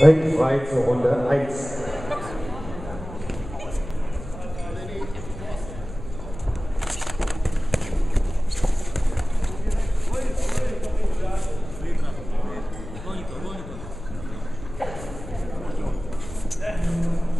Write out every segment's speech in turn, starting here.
Rennfrei zur Runde 1. Thank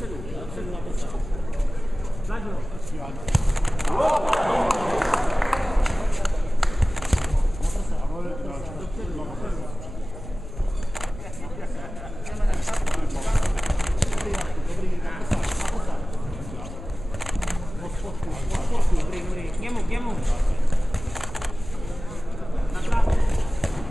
胜利了，胜利了，不是？那就喜欢。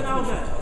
się na orzech.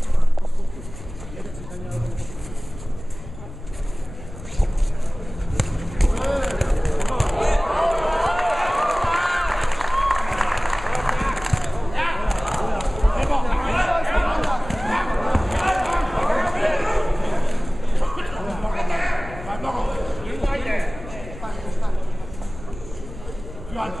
Thank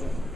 you.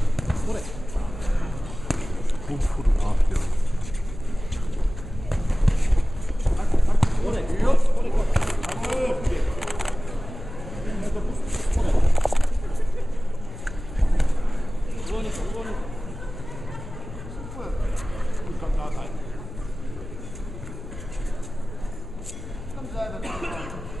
güzel bir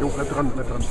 Jo, bleib dran, bleib dran.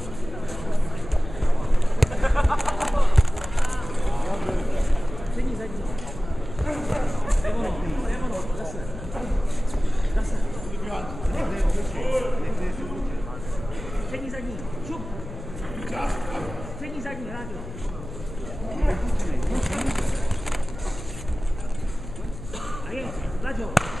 ラジオ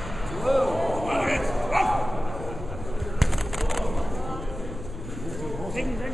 things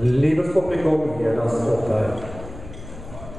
Liebes Publikum hier in Ostfruchtal,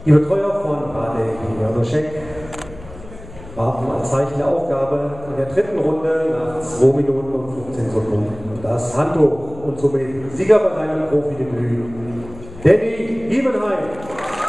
die Betreuer von Bade Janoschek warten als Zeichen der Aufgabe in der dritten Runde nach 2 Minuten und 15 Sekunden. Das Handtuch und somit Sieger bei seinem Profidebüt, Debbie Evenheim.